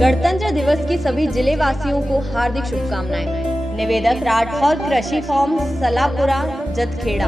गणतंत्र दिवस की सभी ज़िले वासियों को हार्दिक शुभकामनाएँ। निवेदक राठौर, कृषि फॉर्म, सलापुरा, जतखेड़ा।